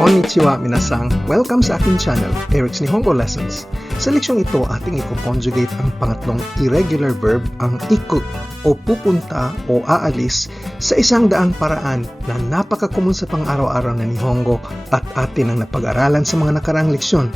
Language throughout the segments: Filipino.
Konnichiwa minasang! Welcome sa aking channel, Eric's Nihongo Lessons. Sa leksyong ito, ating i-conjugate ang pangatlong irregular verb, ang iku o pupunta o aalis sa isang daang paraan na napakakumun sa pang-araw-araw na Nihongo at atin ang napag-aralan sa mga nakaraang leksyon.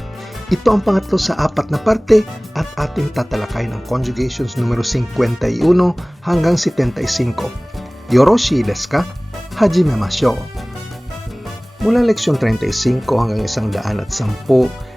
Ito ang pangatlo sa apat na parte at ating tatalakay ng conjugations numero 51 hanggang 75. Yoroshi desu ka? Hajimemashou! Mula leksyon 35 hanggang 110,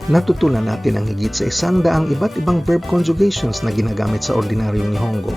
natutunan natin ang higit sa isang daang iba't ibang verb conjugations na ginagamit sa ordinaryong Nihongo.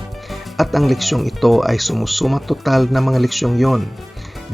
At ang leksyong ito ay sumusuma total na mga leksyong yon.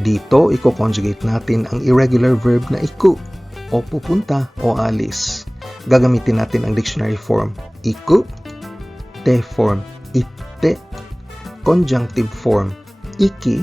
Dito, i-conjugate natin ang irregular verb na iku o pupunta o alis. Gagamitin natin ang dictionary form iku, te form itte, conjunctive form iki,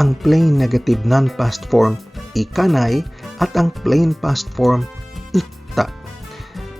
ang plain negative non-past form ikanay at ang plain past form itta.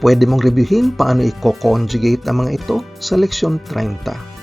Pwede mong reviewin paano i-conjugate ang mga ito sa leksyon 30.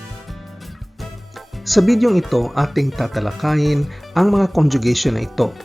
Sa bidyong ito, ating tatalakayin ang mga conjugation na ito.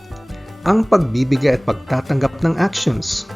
Ang pagbibigay at pagtatanggap ng actions.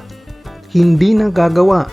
Hindi na gagawa.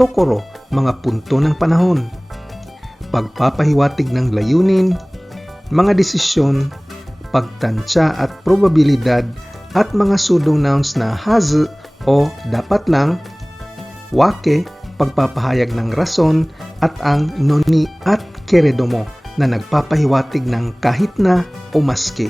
Tokoro, mga punto ng panahon. Pagpapahiwatig ng layunin, mga desisyon, pagtansya at probabilidad at mga pseudo nouns na has o dapat lang, wake, pagpapahayag ng rason at ang noni at keredomo na nagpapahiwatig ng kahit na o maski.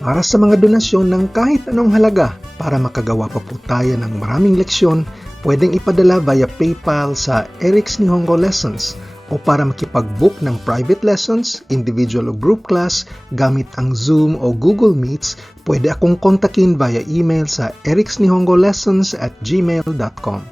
Para sa mga donasyon ng kahit anong halaga para makagawa pa po tayo ng maraming leksyon, pwedeng ipadala via PayPal sa Eric's Nihongo Lessons o para makipag-book ng private lessons, individual o group class gamit ang Zoom o Google Meets, pwede akong kontakin via email sa ericsnihongolessons at gmail.com.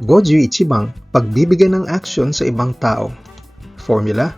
Goju Ichibang, pagbibigay ng action sa ibang tao. Formula,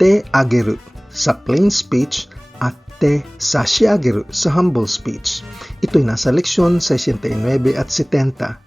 te ageru sa plain speech at te sashiageru sa humble speech. Ito'y nasa leksyon 69 at 70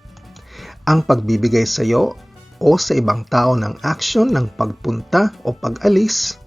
ang pagbibigay sa iyo o sa ibang tao ng action ng pagpunta o pag-alis,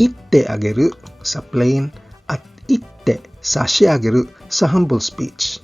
itte ageru sa plain at itte sashi ageru sa humble speech.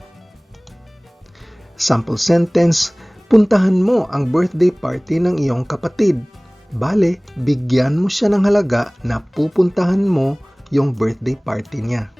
Sample sentence, puntahan mo ang birthday party ng iyong kapatid. Bale, bigyan mo siya ng halaga na pupuntahan mo yung birthday party niya.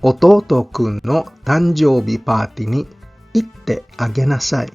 Ototo kun no tanjoubi party ni 行ってあげなさい。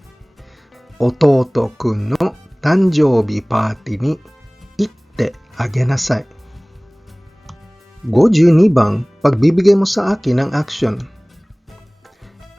弟くんの誕生日パーティーに行ってあげなさい。52番, pagbibigay mo sa akin ng action.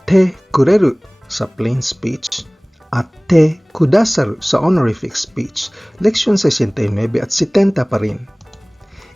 Te kureru sa plain speech at te kudasaru sa honorific speech. Leksyon 69 at 70 pa rin.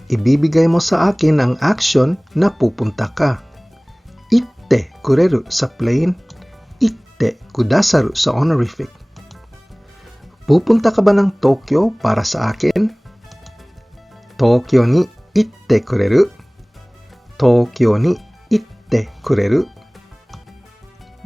Ibibigay mo sa akin ang action na pupunta ka. Itte kureru sa plain itte kudasaru sa honorific. Pupunta ka ba ng Tokyo para sa akin? Tokyo ni itte kureru? Tokyo ni itte kureru?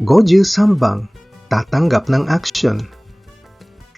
53 bang tatanggap ng action.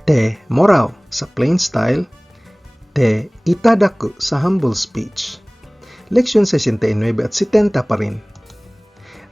Te morao sa plain style. Te itadaku sa humble speech. Leksyon 69 at 70 pa rin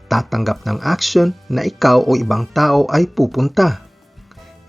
tatanggap ng action na ikaw o ibang tao ay pupunta.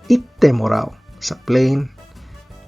Itte mo raw sa plain,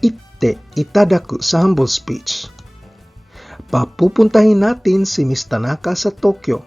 itte itadaku sa humble speech. Papupuntahin natin si Miss Tanaka sa Tokyo.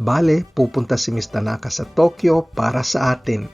Bale, pupunta si Miss Tanaka sa Tokyo para sa atin.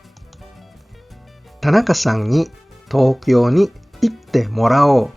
Tanaka-san ni Tokyo ni itte morao.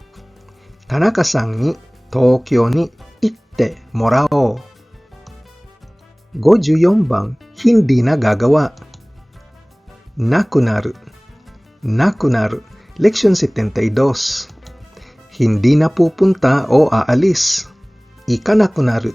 Tanaka-san ni Tokyo ni itte morao. Goju Yombang hindi na gagawa. Nakunaru Nakunaru Leksyon 72 Hindi na pupunta o aalis. Ikanakunaru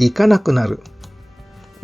Ikanakunaru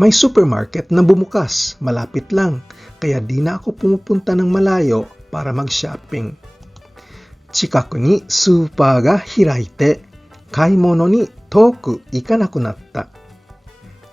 May supermarket na bumukas, malapit lang, kaya di na ako pumupunta ng malayo para mag-shopping. Chikaku ni super ga hiraite, kaimono ni toku ikanakunatta.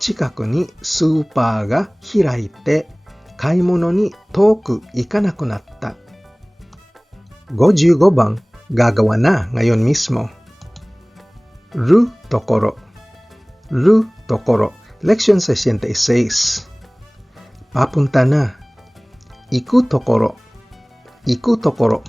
近くにスーパーが開いて買い物に遠く行かなくなった。55 bang gagawa na ngayon mismo. ru tokoro. Ru tokoro. Leksyon 66. Papunta na. Iku tokoro. Iku tokoro.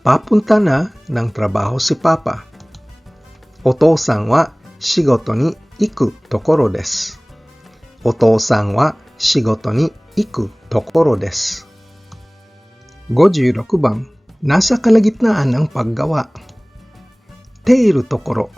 Papunta na ng trabaho si Papa. Oto-san wa shigoto ni iku tokoro desu. Oto-san wa shigoto ni iku tokoro desu. 56番 nasa kalagitnaan ng paggawa. Teiru tokoro.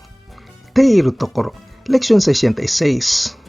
Teiru tokoro. Leksyon 66.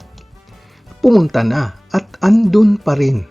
Pumunta na at andun pa rin.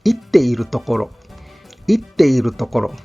Itteiru tokoro. Itteiru tokoro.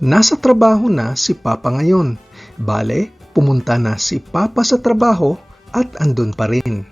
Nasa trabaho na si Papa ngayon. Bale, pumunta na si Papa sa trabaho at andun pa rin.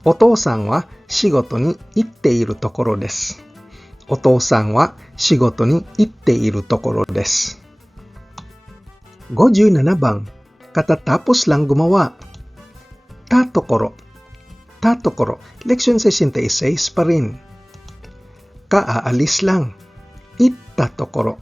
Oto-san wa shigoto ni itteiru tokoro desu. Oto-san wa shigoto ni itteiru tokoro desu. 57番 katatapos lang gumawa. Tatokoro. Tatokoro. Leksyon 66 pa rin. Kaaalis lang. Ittatokoro.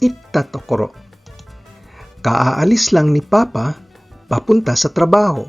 Ittatokoro. Kaaalis lang ni Papa papunta sa trabaho.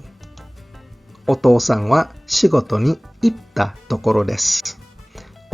Oto-san wa shigoto ni itta tokoro desu.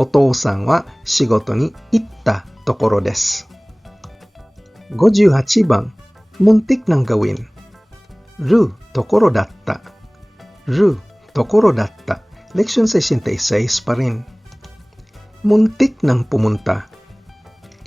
Oto-san wa shigoto ni itta tokoro desu. 58番 muntik nang gawin. Ru, tokoro datta. Ru, tokoro datta. Leksyon 66 pa rin. Muntik nang pumunta.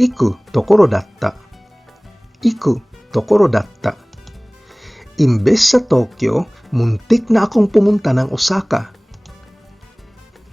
Iku, tokoro datta. Iku, tokoro datta. Imbes sa Tokyo, muntik na akong pumunta ng Osaka.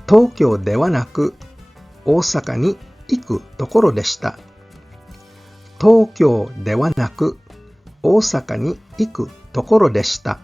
Tokyo de wa naku, Osaka ni iku tokoro deshita. Tokyo de wa naku, 大阪に行くところでした。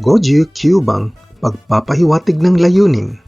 59番, pagpapahiwatig ng layunin.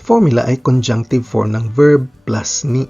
Formula ay conjunctive form ng verb plus ni,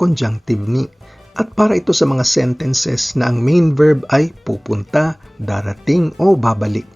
conjunctive ni. At para ito sa mga sentences na ang main verb ay pupunta, darating o babalik.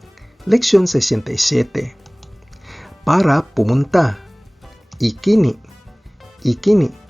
Leksyon 67. Para pumunta. Ikini. Ikini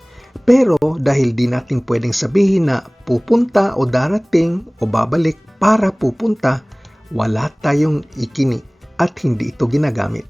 pero dahil di natin pwedeng sabihin na pupunta o darating o babalik para pupunta, wala tayong ikini at hindi ito ginagamit.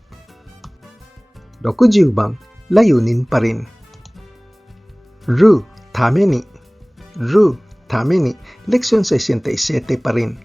60番、layunin pa rin. Ru, tame ni. Ru, tame ni. Leksyon 67 pa rin.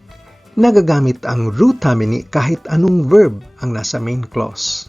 Nagagamit ang ru tame ni kahit anong verb ang nasa main clause.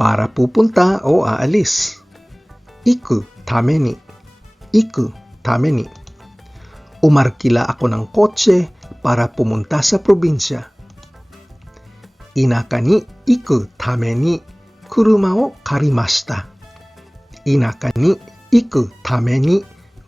Para pupunta o aalis. Iku, tame ni. Iku, tame ni. Umarkila ako ng kotse para pumunta sa probinsya. Inaka ni iku tame ni kuruma o karimashita. Inaka ni iku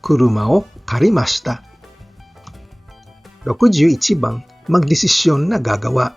tame ni kuruma o karimashita. 61番、magdesisyon na gagawa.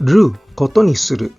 Ru, koto ni suru.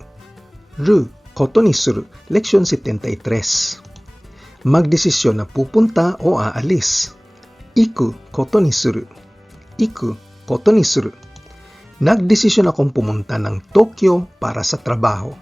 Ru, koto ni suru. Leksyon 73. Magdesisyon na pupunta o aalis. Iku, koto ni suru. Iku, koto ni suru. Nagdesisyon akong pumunta ng Tokyo para sa trabaho.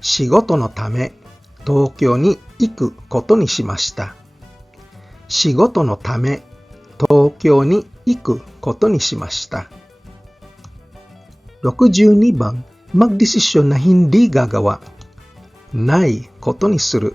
Shigoto no tame, Tokyo ni iku koto ni shimashita. Shigoto no tame, Tokyo ni iku koto ni shimashita. 62番、magdesisyon na hindi gagawa. Nai koto ni suru.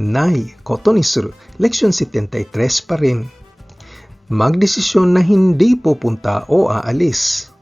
Nai koto ni suru. Leksyon 73 pa rin. Magdesisyon na hindi pupunta o aalis.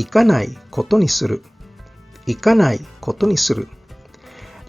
Ikanay koto ni suru. Ikanay koto ni suru.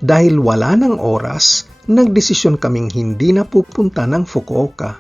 Dahil wala ng oras, nagdesisyon kaming hindi na pupunta ng Fukuoka.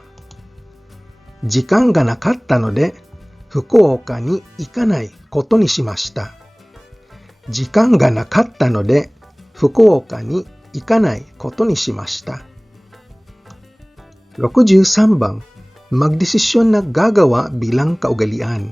Jikan ga nakatta no de, Fukuoka ni ikanay koto ni shimashita. Jikan ga nakatta no de, Fukuoka ni ikanay koto ni shimashita. 63番 Magdesisyon na gagawa bilang kaugalian.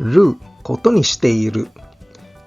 Ru, koto ni shite iru.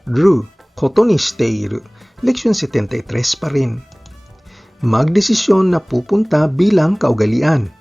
Ru, koto ni shite iru. Leksyon 73 pa rin. Magdesisyon na pupunta bilang kaugalian.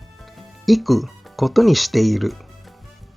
Iku koto ni shiteiru.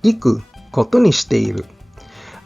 Iku koto ni shiteiru.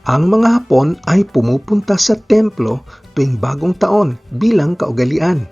Ang mga Hapon ay pumupunta sa templo tuwing bagong taon bilang kaugalian.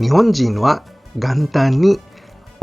Nihonjin wa ganta ni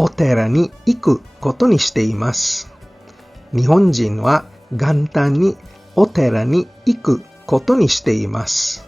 otera ni iku koto ni shite imasu. Nihonjin wa ganta ni otera ni iku koto ni shite imasu.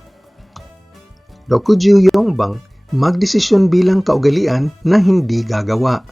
Rokuju Yongbang magdesisyon bilang kaugalian na hindi gagawa.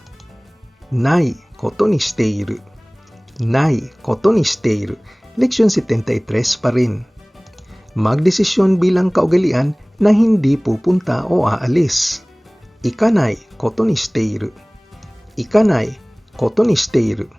Nai koto ni shiteiru. Nai koto ni shiteiru. Leksyon 73 pa rin. Magdesisyon bilang kaugalian na hindi pupunta o aalis. Ikanai koto ni shiteiru. Ikanai koto ni shiteiru.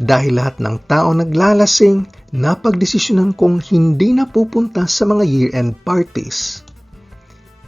Dahil lahat ng tao naglalasing, napagdesisyonan kong hindi na pupunta sa mga year-end parties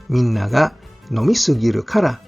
みんなが飲みすぎるから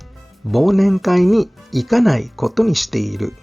忘年会に行かないことにしている。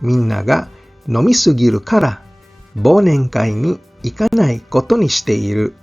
みんなが飲みすぎるから忘年会に行かないことにしている。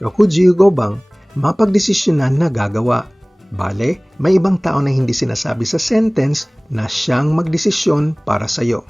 65番、マパグディシシナンナガガワ。バレ、マイバンタオナヒンディシナサビサセンテンスナシャンマグディシションパラサヨ。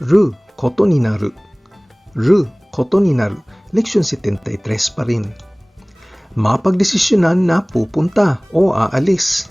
ルことになる。ルことになる。レクション73パリン。Mapagdesisyonan na pupunta o aalis.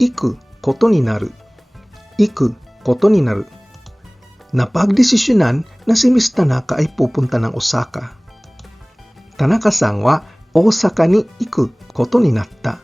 Iku, koto ni naru. Iku, koto ni naru. Napagdesisyonan na si Miss Tanaka ay pupunta ng Osaka. Tanaka-san wa Osaka ni iku koto ni natta.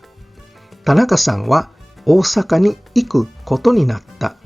Tanaka-san wa Osaka ni iku koto ni natta.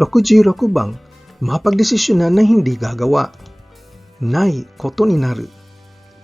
66 bang mapagdesisyonan na hindi gagawa. Nay, koto ni naru.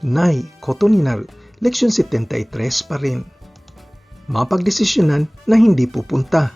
Nay, koto ni naru. Leksyon 73 pa rin. Mapagdesisyonan na hindi pupunta.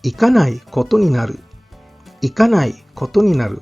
Ikanay, koto ni naru. Ikanay, koto ni naru.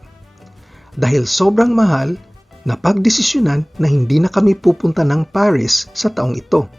Dahil sobrang mahal, napagdesisyonan na hindi na kami pupunta ng Paris sa taong ito.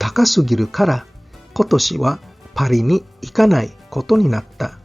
Takasugiru kara, kotoshi wa pari ni ikanay koto ni natta.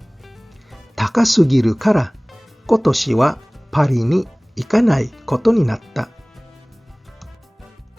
Takasugiru kara, kotoshi wa pari ni 行かないことになった。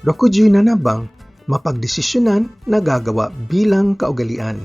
67 bang mapagdesisyonan na gagawa bilang kaugalian?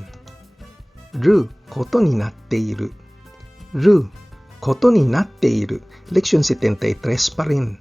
Ru, koto ni natte iru. Ru, koto ni natte iru. Leksyon 73 pa rin.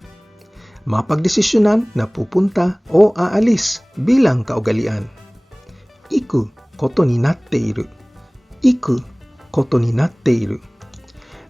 Mapagdesisyonan na pupunta o aalis bilang kaugalian. Iku, koto ni natte iru. Iku, koto ni natte iru.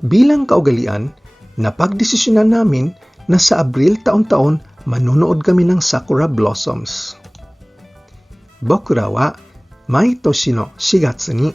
Bilang kaugalian, napagdesisyonan namin na sa Abril taon-taon manunood kami ng Sakura Blossoms. Bokura wa mai toshi no shigatsu ni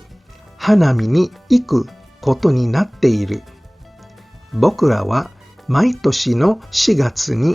hanami ni iku koto ni natte iru. Bokura wa mai toshi no shigatsu ni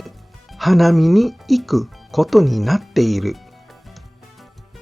hanami ni iku koto ni natte iru.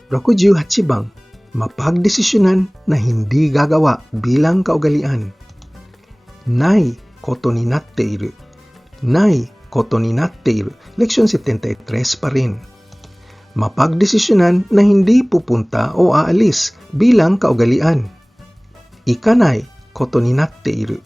68 bang mapagdesisyonan na hindi gagawa bilang kaugalian. Nay ことになっている。ないことになっている。Leksyon 73 pa rin. Mapagdesisyonan na hindi pupunta o aalis bilang kaugalian. Ikanay koto ni natte iru.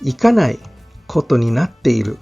Ikanay koto ni natte iru.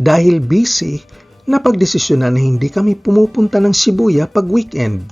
Dahil busy, napagdesisyonan na hindi kami pumupunta ng Shibuya pag weekend.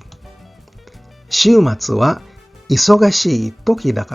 週末は忙しい時だ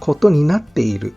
から渋谷に行かないことになっている。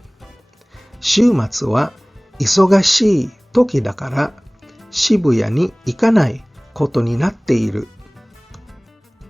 週末は忙しい時だから渋谷に行かないことになっている。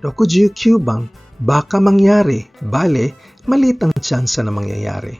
69 bang baka mangyari, bale, maliit ang tsansa na mangyayari.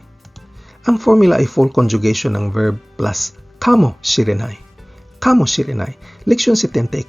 Ang formula ay full conjugation ng verb plus kamo shirenai. Kamo shirenai. Leksyon 74.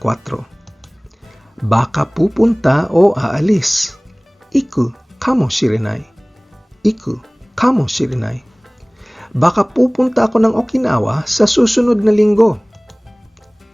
Baka pupunta o aalis. Iku kamo shirenai. Iku kamo shirenai. Baka pupunta ako ng Okinawa sa susunod na linggo.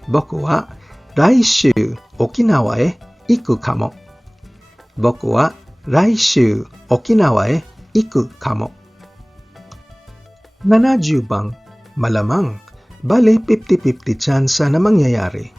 Boku wa raishu Okinawa e iku kamo. Boku wa raishu Okinawa e iku kamo. 70 bang malamang bale 50-50 tsansa na mangyayari.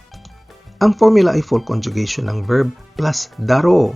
Ang formula ay full conjugation ng verb plus daro.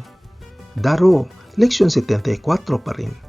Daro, leksyon 74 pa rin.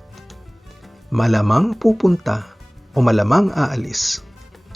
Malamang pupunta o malamang aalis.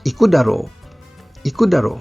Ikudaro. Ikudaro.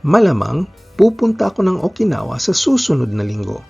Malamang pupunta ako ng Okinawa sa susunod na linggo.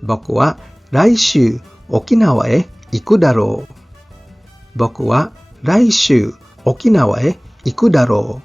Boku wa raishu Okinawa e ikudaro. Boku wa raishu Okinawa e ikudaro.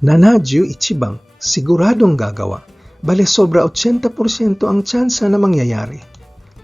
Nanadyu ichibang, siguradong gagawa. Bale sobra 80% ang tsansa na mangyayari.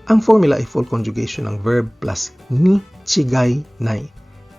Ang formula ay full conjugation ng verb plus ni chigay nai.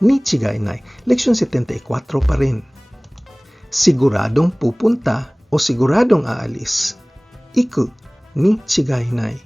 Ni chigay nai. Leksyon 74 pa rin. Siguradong pupunta o siguradong aalis. Iku ni chigay nai.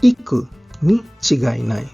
Iku ni chigay nai.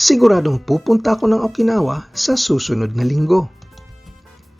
Siguradong pupunta ako ng Okinawa sa susunod na linggo.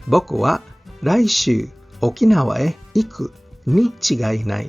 Boku wa laishu Okinawa e iku ni chigai nai.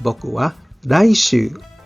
Boku wa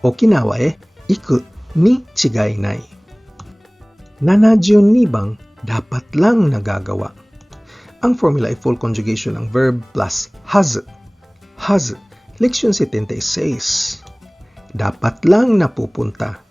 laishu Okinawa e iku ni chigai nai. 72 bang dapat lang nagagawa. Ang formula ay full conjugation ng verb plus has. Has. Leksyon 76. Dapat lang napupunta.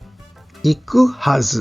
Iku has.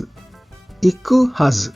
Iku has.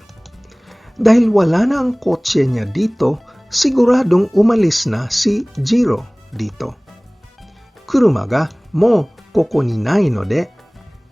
Dahil wala na ang kotse niya dito, siguradong umalis na si Jiro dito. Kuruma ga mo koko ni nai no de,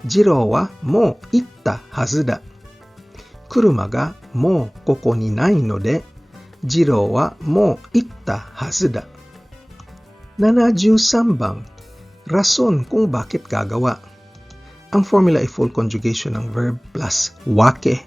Jiro wa mo itta hazu da. Kuruma ga mo koko ni nai no de, Jiro wa mo itta hazu da. 73 bang, rason kung bakit gagawa. Ang formula ay full conjugation ng verb plus wake.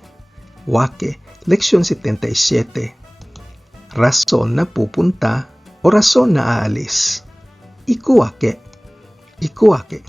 Wake, leksyon 77. Rason na pupunta o rason na aalis. Ikuwake. Ikuwake.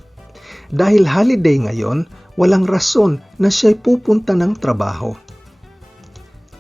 Dahil holiday ngayon, walang rason na siya'y pupunta ng trabaho.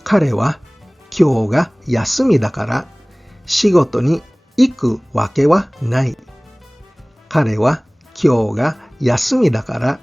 Kare wa, kyou ga yasumi dakara, shigoto ni iku wake wa nai. Kare wa, kyou ga yasumi dakara,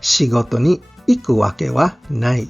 shigoto ni iku wake wa nai.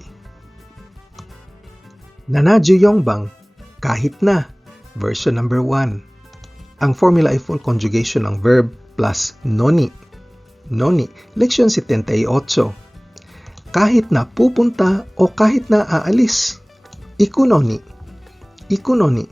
74 bang, kahit na, version number 1. Ang formula ay full conjugation ng verb plus noni. Noni, leksyon 78. Kahit na pupunta o kahit na aalis. Ikunoni. Ikunoni.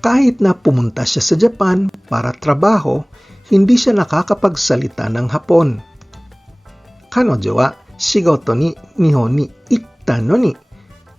Kahit na pumunta siya sa Japan para trabaho, hindi siya nakakapagsalita ng Hapon. Kanojo wa shigoto ni Nihon ni itta no ni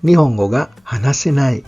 Nihongo ga hanasenai.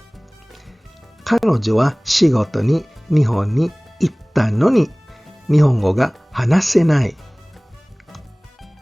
Kanojo wa shigoto ni Nihon ni itta no ni Nihongo ga hanasenai.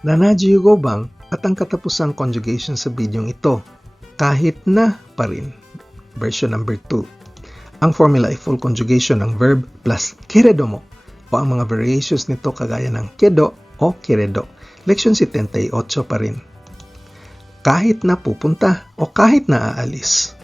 75 bang at ang katapusang conjugation sa bidyong ito, kahit na pa rin. Version number 2. Ang formula ay full conjugation ng verb plus keredomo o ang mga variations nito kagaya ng kedo o keredo. Leksyon 78 pa rin. Kahit na pupunta o kahit na aalis.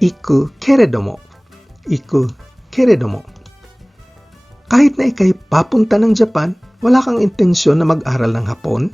Iku keredomo. Iku keredomo. Kahit na ikay papunta ng Japan, wala kang intensyon na mag-aral ng Hapon?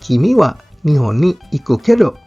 Kimi wa Nihon ni iku kedo,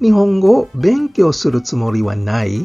Nihongo o benkyou suru tsumori wa nai?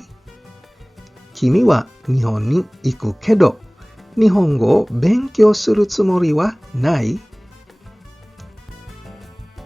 Kimi wa Nihon ni iku kedo, Nihongo o benkyou suru tsumori wa nai?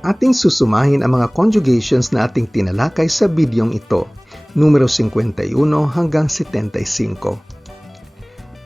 Ating susumahin ang mga conjugations na ating tinalakay sa bidyong ito, numero 51 hanggang 75.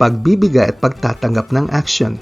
Pagbibigay at pagtatanggap ng action.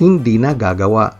Hindi na gagawa.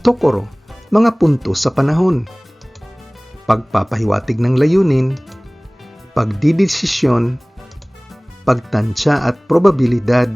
Tokoro, mga punto sa panahon. Pagpapahiwatig ng layunin, pagdidesisyon, pagtansya at probabilidad,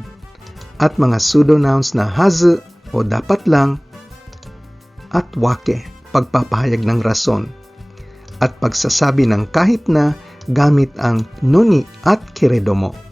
at mga pseudonouns na hazu o dapat lang, at wake, pagpapahayag ng rason, at pagsasabi ng kahit na gamit ang noni at keredomo.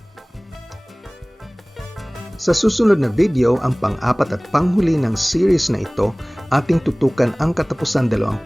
Sa susunod na video, ang pang-apat at panghuli ng series na ito, ating tutukan ang katapusan 25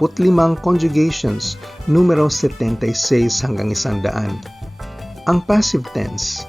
conjugations, numero 76 hanggang 100. Ang passive tense,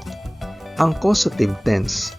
ang causative tense,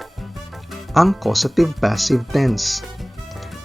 ang causative passive tense,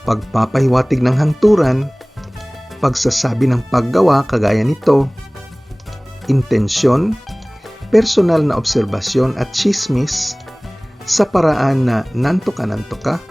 pagpapahiwatig ng hangturan, pagsasabi ng paggawa kagaya nito, intensyon, personal na obserbasyon at chismis sa paraan na nanto ka nanto ka,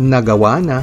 nagawa na,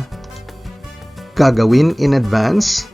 gagawin in advance,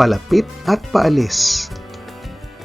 palapit at paalis,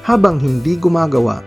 habang hindi gumagawa,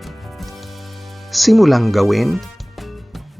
simulang gawin,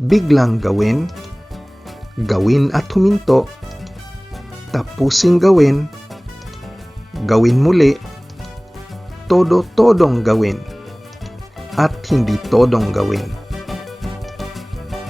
biglang gawin, gawin at huminto, tapusing gawin, gawin muli, todo-todong gawin at hindi todong gawin.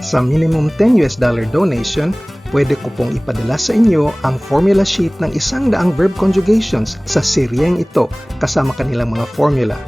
Sa minimum 10 US dollar donation, pwede ko pong ipadala sa inyo ang formula sheet ng isang daang verb conjugations sa seryeng ito kasama kanilang mga formula.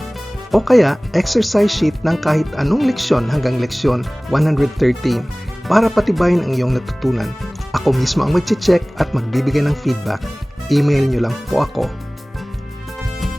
O kaya exercise sheet ng kahit anong leksyon hanggang leksyon 113 para patibayin ang iyong natutunan. Ako mismo ang mag-check at magbibigay ng feedback. Email nyo lang po ako.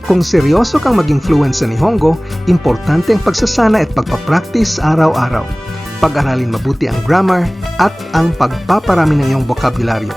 Kung seryoso kang maging fluent sa Nihongo, importante ang pagsasana at pagpapractice araw-araw. Pag-aralin mabuti ang grammar at ang pagpaparami ng iyong bokabularyo.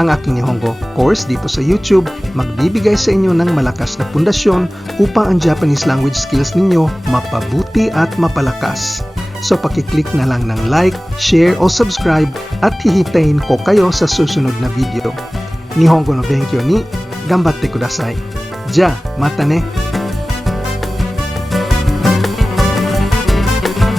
Ang aking Nihongo course dito sa YouTube magbibigay sa inyo ng malakas na pundasyon upang ang Japanese language skills ninyo mapabuti at mapalakas. So pakiclick na lang ng like, share o subscribe at hihintayin ko kayo sa susunod na video. Nihongo no benkyo ni gambatte kudasai. Ja, mata ne!